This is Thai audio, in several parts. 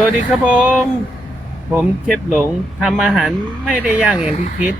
สวัสดีครับผม ผมเชฟหลงทำอาหารไม่ได้ยากอย่างที่คิด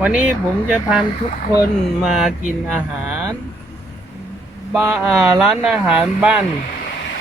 วันนี้ผมจะพาทุกคนมากินอาหารบ้าร้านอาหารบ้าน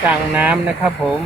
กลางน้ำนะครับผม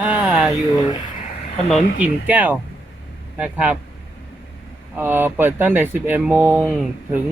อ่าอยู่ถนนกิ่งแก้วนะครับเอ่อเปิดตั้งแต่ 11 โมงถึง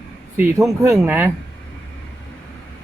4 ทุ่มครึ่งนะ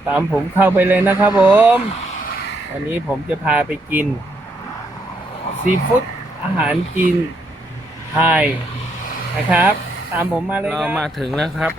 ตามผมเข้าไปเลยนะครับผมวันนี้ผมจะพาไปกิน ซีฟู้ดอาหารกินไทยนะครับ ตามผมมาเลยเรามาถึงแล้วครับ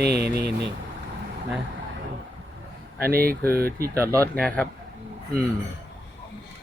นี่นี่นี่นะ อันนี้คือที่จอดรถนะครับ อืม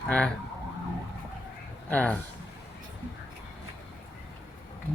อ่าอ่า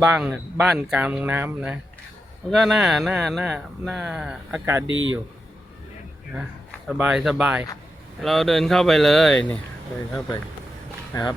บ้างบ้านกลางน้ำนะมันก็น่าน่าน่าน่าอากาศดีอยู่นะสบายสบาย เราเดินเข้าไปเลยนี่เดินเข้าไป นะครับ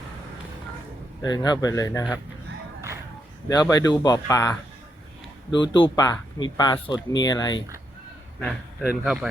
เดินเข้าไปเลยนะครับ เดี๋ยวไปดูบ่อปลา ดูตู้ปลา มีปลาสด มีอะไรนะ เดินเข้าไป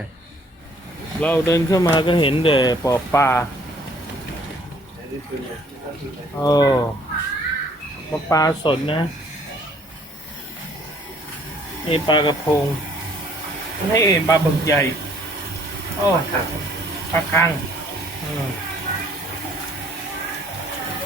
เราเดินเข้ามาก็เห็นแต่บ่อปลาโอ้ปลาปลาสดนะนี่ปลากระพงนี่ปลาบึกใหญ่ โอ้ปลาคังอืม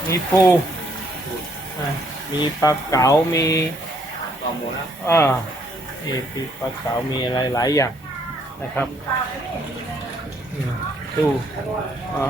มีปูอะมีปลาเก๋า มีต่อหมูนะอ่านี่มีปลาเก๋า มีอะไรหลายอย่างนะครับอืมตู้อ๋อ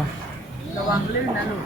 ระวังลื่นนะลูก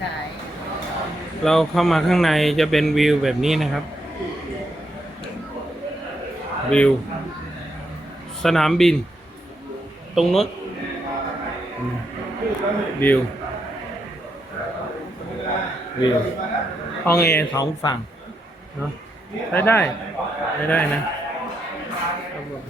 ไก่เราเข้ามาข้างในจะเป็นวิวแบบนี้นะครับ วิว สนามบิน ตรงนู้นอืมวิว วิวห้องแอร์สองฝั่งเนาะได้ได้ได้ได้นะ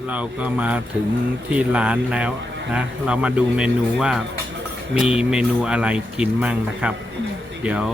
เราก็มาถึงที่ร้านแล้วนะ เรามาดูเมนูว่ามีเมนูอะไรกินมั่งนะครับ เดี๋ยว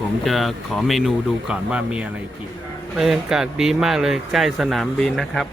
ผมจะขอเมนูดูก่อนว่ามีอะไรกินบรรยากาศดีมากเลยใกล้สนามบินนะครับ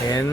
เห็น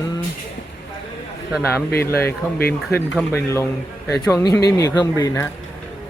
สนามบินเลยเครื่องบินขึ้นเครื่องบินลง แต่ช่วงนี้ไม่มีเครื่องบินฮะ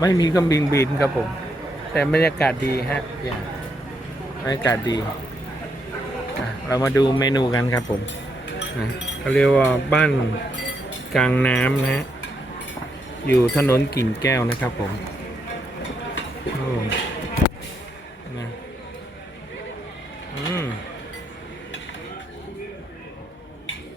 ไม่มีเครื่องบินบินครับผม แต่บรรยากาศดีฮะบรรยากาศดี เรามาดูเมนูกันครับผมเขาเรียกว่าบ้านกลางน้ำนะฮะ อยู่ถนนกิ่งแก้วนะครับผมโอ้นะอืม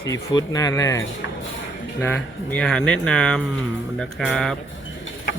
ซีฟู้ดหน้าแรกนะ มีอาหารแนะนำนะครับ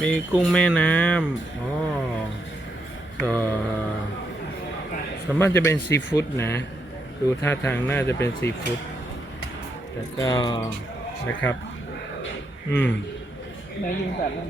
มีกุ้งแม่น้ำอ๋อก็สามารถจะเป็นซีฟู้ดนะ ดูท่าทางน่าจะเป็นซีฟู้ดแล้วก็นะครับ อืมไม่ยิงแบบนั้น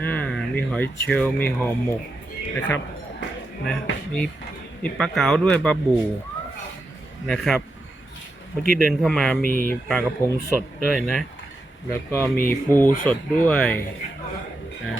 อ่า มีหอยเชลล์มีห่อหมกนะครับ นะ มีมีปลาเก๋าด้วยปลาบูนะครับ เมื่อกี้เดินเข้ามามีปลากระพงสดด้วยนะ แล้วก็มีปูสดด้วยนะ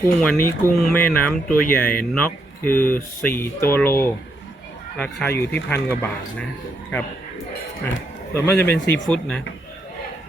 กุ้งวันนี้กุ้งแม่น้ำตัวใหญ่น็อกคือสี่ตัวโล ราคาอยู่ที่พันกว่าบาทนะครับอะส่วนมากจะเป็นซีฟู้ดนะ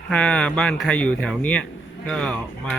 ถ้าบ้านใครอยู่แถวเนี้ยก็มา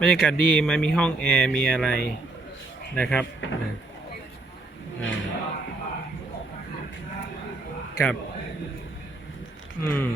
บรรยากาศดีมันมีห้องแอร์มีอะไรนะครับอ่าอ่าครับ อืม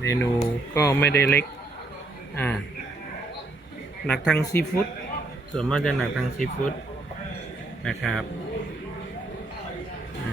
เมนูก็ไม่ได้เล็ก อ่า หนักทางซีฟู้ด ส่วนมากจะหนักทางซีฟู้ดนะครับอ่า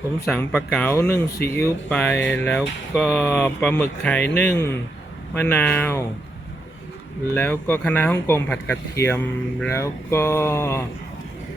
ผมสั่งปลาเก๋านึ่งซีอิ๊วไปแล้วก็ปลาหมึกไข่นึ่งมะนาว แล้วก็คณะน้าฮ่องกงผัดกระเทียม แล้วก็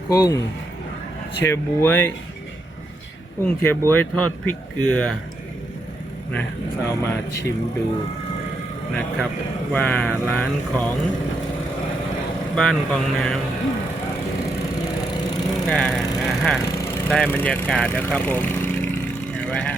กุ้งเชบวย กุ้งเชบวยทอดพริกเกลือ นะเรามาชิมดูนะครับว่าร้านของบ้านกองน้ำอ่าฮะได้บรรยากาศนะครับผมเห็นไหมฮะ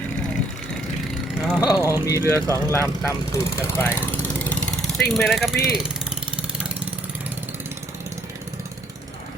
อ๋อมีเรือสองลำตามตูดกันไปสิ่งไปเลยครับพี่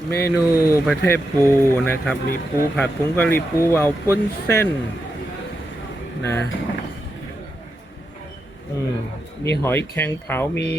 เมนูประเทศปูนะครับ มีปูผัดผงกะหรี่ปูเอาปุ้นเส้นนะ อืมมีหอยแครงเผา มี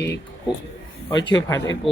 หอยเชลล์ผัดเอ็กโอ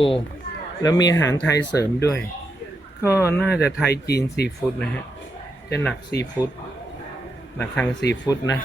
แล้วมีอาหารไทยเสริมด้วย ก็น่าจะไทยจีนซีฟู้ดนะฮะ จะหนักซีฟู้ดหนักทางซีฟู้ดนะ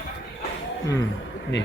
อืม นี่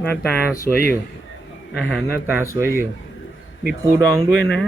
หน้าตาสวยอยู่ อาหารหน้าตาสวยอยู่ มีปูดองด้วยนะ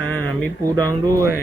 อ่ามีปูดองด้วย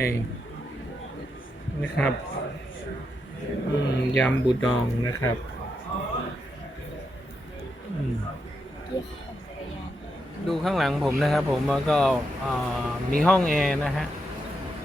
นะครับ อืม ยำบูดองนะครับ ดูข้างหลังผมนะครับผมแล้วก็มีห้องแอร์นะฮะ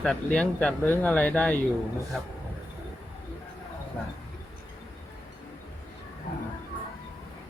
จัดเลี้ยงจัดเลี้ยงอะไรได้อยู่นะครับ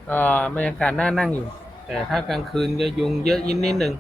ก็บรรยากาศน่านั่งอยู่ แต่ถ้ากลางคืนจะยุงเยอะยินนิดหนึ่ง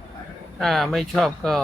ถ้าไม่ชอบก็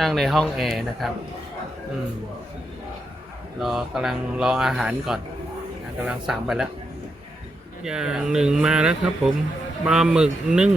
นั่งในห้องแอร์นะครับ อืม รอกำลังรออาหารก่อนกำลังสั่งไปแล้ว อย่างหนึ่งมาแล้วครับผมปลาหมึกนึ่ง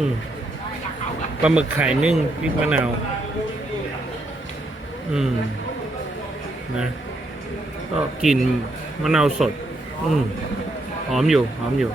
ปลาหมึกไข่นึ่งพริกมะนาวอืมนะ ก็กลิ่นมะนาวสด อืมหอมอยู่หอมอยู่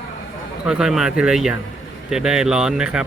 ค่อยๆมาทีละอย่าง จะได้ร้อนนะครับ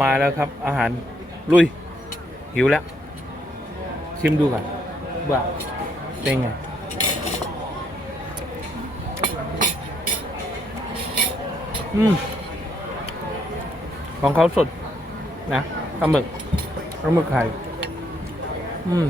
มาแล้วครับ อาหารลุย หิวแล้ว ชิมดูก่อนว่าเป็นไง อืมของเขาสด นะปลาหมึกปลาหมึกไข่ อืม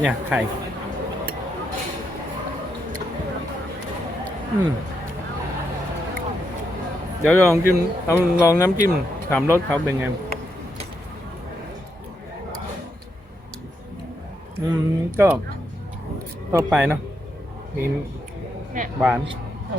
เนี่ย ไข่ อืม เดี๋ยวลองจิ้มลองลองน้ำจิ้มถามรสเขาเป็นไง อืม ก็ทั่วไปเนาะมีแม่หวาน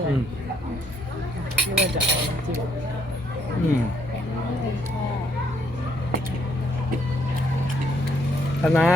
อืม ไม่ว่าจะเอาน้ำจิ้มอืมคณะ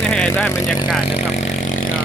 แน่ได้บรรยากาศนะครับอ่า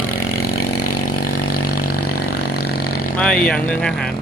มาอีกอย่างหนึ่งอาหาร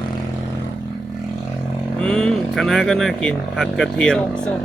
อืมคณะก็น่ากิน ผัดกระเทียม ส้ม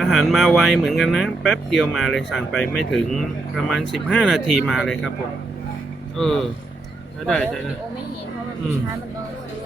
อาหารมาไวเหมือนกันนะ แป๊บเดียวมาเลยสั่งไปไม่ถึงประมาณสิบห้านาทีมาเลยครับผม เออ ใช้ได้ใช้ได้ โอไม่เห็นเพราะมันอืมช้ามันต้องซื้อ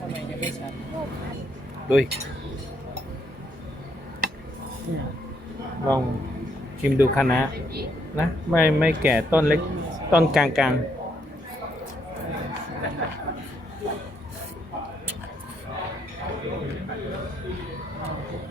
ทำไมยังไม่ชัดดุยเนี่ยลองชิมดูคณะนะ ไม่ไม่แก่ต้นเล็กต้นกลางกลางๆ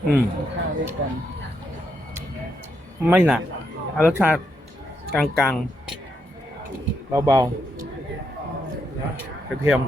อืมกินข้าวด้วยกันไม่หนักรสชาติกลางกลางๆเบาๆ กระเทียม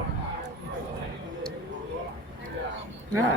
น่า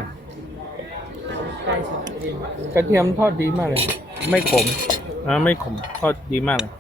กระเทียมทอดดีมากเลย ไม่ขมนะไม่ขมทอดดีมากเลย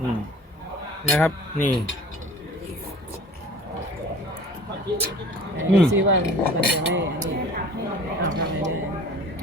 อืม นะครับ นี่อืมซิว่ามันจะไม่นี่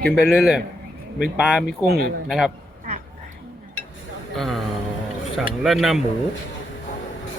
กินไปเรื่อยๆ มีปลา มีกุ้งอยู่นะครับอ่าสั่งราดหน้าหมู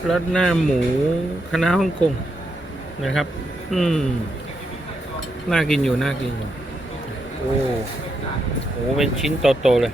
ราดหน้าหมูคณะฮ่องกงนะครับ อืม น่ากินอยู่ น่ากินอยู่ โอ้โหเป็นชิ้นโตๆเลย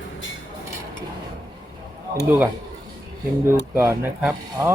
ชิมดูก่อนชิมดูก่อนนะครับอ๋อ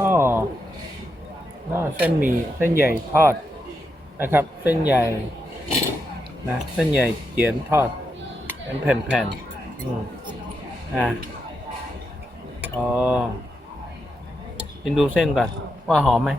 น่าเส้นหมี่เส้นใหญ่ทอดนะครับ เส้นใหญ่นะเส้นใหญ่เกียนทอด เป็นแผ่นๆอืมอ่าอ๋อ กินดูเส้นก่อน ว่าหอมไหม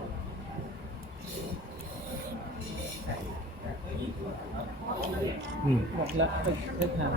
อืมหมดแล้วไปไปทาน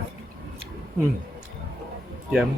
อืมเยี่ยม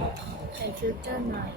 ใส่ฟิลเตอร์หน่อย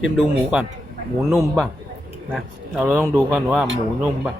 ชิมดูหมูก่อน หมูนุ่มป่ะนะเราต้องดูก่อนว่าหมูนุ่มป่ะ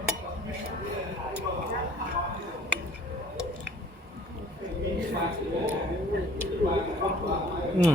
อืม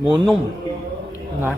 หมูนุ่มนะ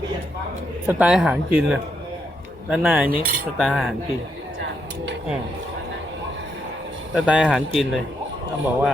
สไตล์อาหารจีนเลยด้านหน้าอันนี้สไตล์อาหารจีนอืมสไตล์อาหารจีนเลยต้องบอกว่า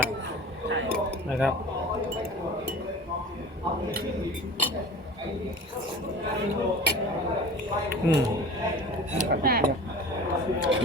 นะครับอืม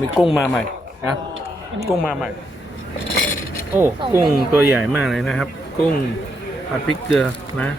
มีกุ้งมาใหม่นะกุ้งมาใหม่ โอ้กุ้งตัวใหญ่มากเลยนะครับ กุ้งผัดพริกเกลือนะ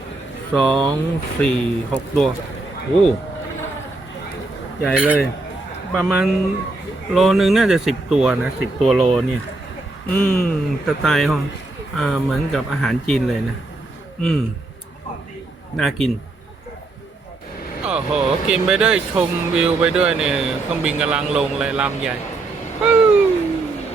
สองสี่หกตัว โอ้ใหญ่เลย ประมาณโลนึงน่าจะสิบตัวนะสิบตัวโลเนี่ย อืมสไตล์ของเอ่อเหมือนกับอาหารจีนเลยนะ อืม น่ากินโอ้โห กินไปด้วยชมวิวไปด้วยเนี่ยเครื่องบินกำลังลงเลยลำใหญ่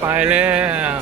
ไปแล้ว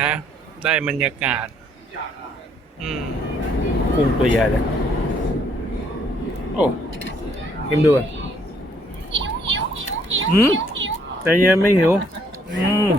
นะ ได้บรรยากาศ อืมกุ้งตัวใหญ่เลย โอ้กินดูอะอืมใจเย็นไม่หิวอืม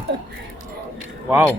ว้าว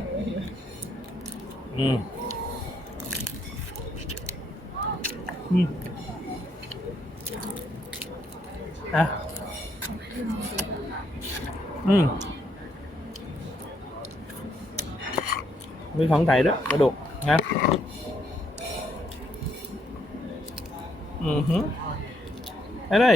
อืม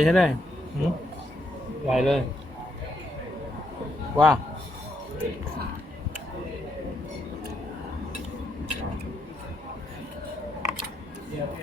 อืมอะอืมมีของไก่ด้วยกระดูกนะอือฮึใช้ได้ใช้ได้อืมใหญ่เลย ว้าว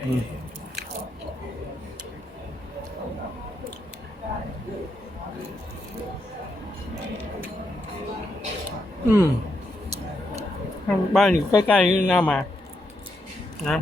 อืมอืมบ้านอยู่ใกล้ๆนี่น่ามานะ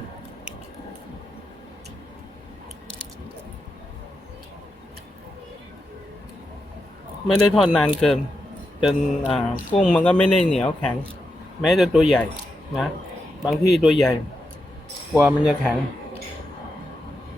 ไม่ได้ทอดนานเกิน จนอ่ากุ้งมันก็ไม่ได้เหนียวแข็ง แม้แต่ตัวใหญ่นะ บางที่ตัวใหญ่กลัวมันจะแข็ง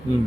อืม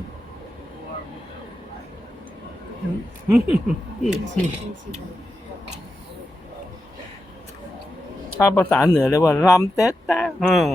ถ้าภาษาเหนือเรียกว่าลำเต๊ะแต๊ะอืม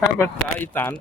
ถ้าภาษาอีสาน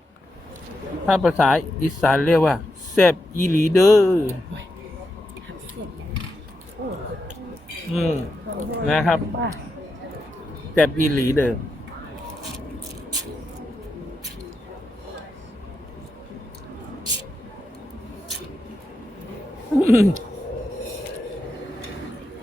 ถ้าภาษาอีสานเรียกว่าแซบอีหลีเดอร์อืมนะครับแซบอีหลีเดอร์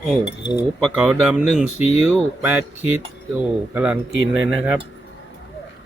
โอ้โหปลาเก๋าดำหนึ่งซีอิ๊วแปดคิด โอ้กำลังกินเลยนะครับ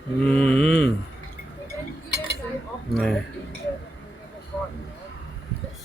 อืม นี่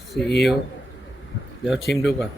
ซีอิ๊วเดี๋ยวชิมดูก่อน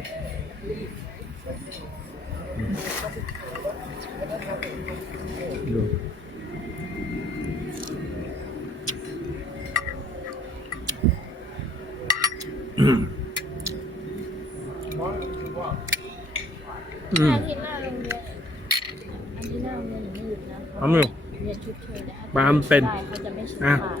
ปาล์มเป็นได้เขาจะไม่ใช่อะขาด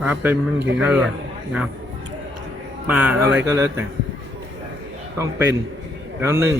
ปลาเป็นมันถึงอร่อยนะปลาอะไรก็แล้วแต่ ต้องเป็น แล้วนึ่ง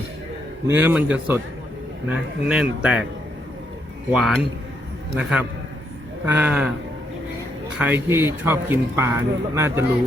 เนื้อมันจะสดนะ แน่นแตกหวานนะครับ ถ้าใครที่ชอบกินปลาเนี่ยน่าจะรู้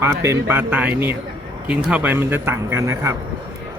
ปลาเป็นปลาตายเนี่ย กินเข้าไปมันจะต่างกันนะครับ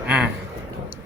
อ่า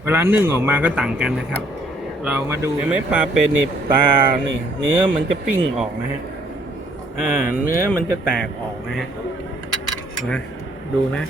เวลานึ่งออกมาก็ต่างกันนะครับ เรามาดูเห็นไหมปลาเป็นนี่ปลานี่เนื้อมันจะปิ้งออกนะฮะอ่า เนื้อมันจะแตกออกนะฮะนะดูนะ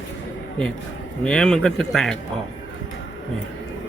เนี่ย เนื้อมันก็จะแตกออกนี่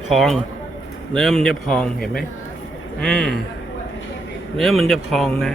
พอง เนื้อมันจะพองเห็นไหมอ่าเนื้อมันจะพองนะ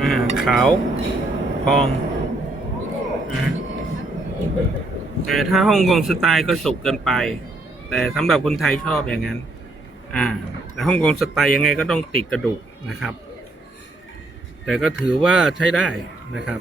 อ่าขาวพองอ่าแต่ถ้าฮ่องกงสไตล์ก็สุกเกินไป แต่สำหรับคนไทยชอบอย่างนั้น อ่าแต่ฮ่องกงสไตล์ยังไงก็ต้องติดกระดูกนะครับ แต่ก็ถือว่าใช้ได้นะครับ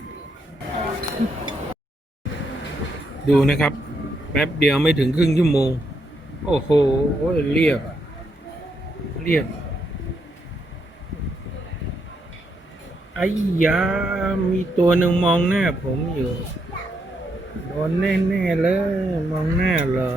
ดูนะครับ แป๊บเดียวไม่ถึงครึ่งชั่วโมง โอ้โหเรียบ เรียบไอ้ยา มีตัวหนึ่งมองหน้าผมอยู่ โดนแน่ ๆ เลย มองหน้าเหรอ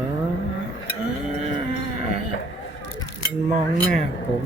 มันมองหน้าผม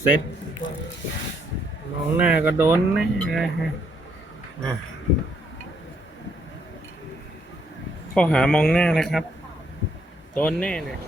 เสร็จ มองหน้าก็โดนนะฮะอะข้อหามองหน้านะครับ โดนแน่เลย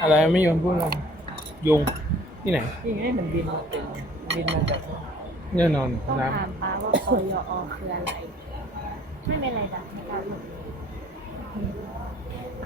อะไรไม่ยอมพูดเรายุงที่ไหนนี่ไงมันบินมาเต็มบินมาแบบแน่นอนต้องน้ถามป้าว่าปยอคืออะไร ไม่เป็นไรจ้ะไม่กล้าหลุด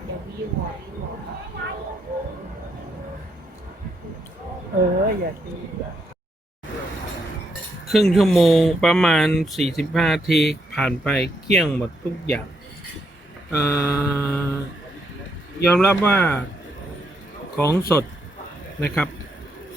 เดี๋ยววิวหัววิวหัวเอออย่าตีำครึ่งชั่วโมงประมาณ 45ทีผ่านไปเกลี้ยงหมดทุกอย่างเอ่อยอมรับว่า ของสดนะครับ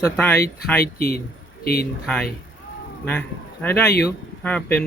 สไตล์ไทยจีนจีนไทยนะใช้ได้อยู่ถ้าเป็น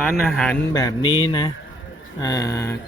ร้านอาหารแบบนี้นะ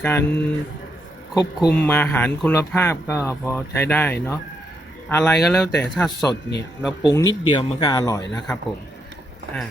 การควบคุมอาหารคุณภาพก็พอใช้ได้เนาะอะไรก็แล้วแต่ถ้าสดเนี่ย เราปรุงนิดเดียวมันก็อร่อยแล้วครับผมอ่า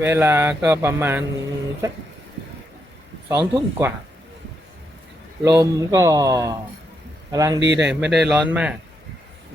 เวลาก็ประมาณสักสองทุ่มกว่า ลมก็ กำลังดีเลยไม่ได้ร้อนมาก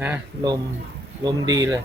นะ ลมลมดีเลย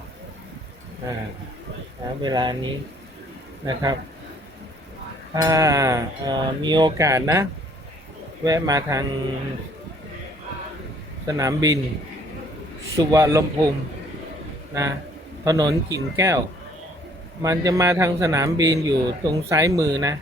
อ่าเวลานี้นะครับ ถ้ามีโอกาสนะ แวะมาทางสนามบิน สุวรรณภูมินะถนนกิ่งแก้ว มันจะมาทางสนามบินอยู่ตรงซ้ายมือนะ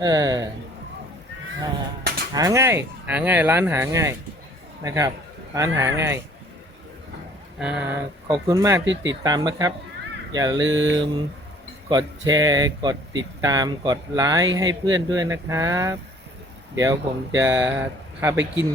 เออหาง่าย หาง่าย ร้านหาง่าย นะครับ ร้านหาง่ายอขอบคุณมากที่ติดตามนะครับ อย่าลืมกดแชร์ กดติดตาม กดไลค์ให้เพื่อนด้วยนะครับ เดี๋ยวผมจะพาไปกิน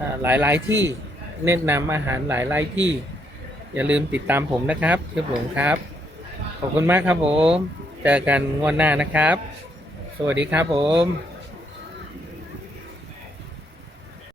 อ่ายหลายที่แนะนำอาหารหลายๆที่ อย่าลืมติดตามผมนะครับเชื่อผมครับ ขอบคุณมากครับผม เจอกันงวดหน้านะครับ สวัสดีครับผม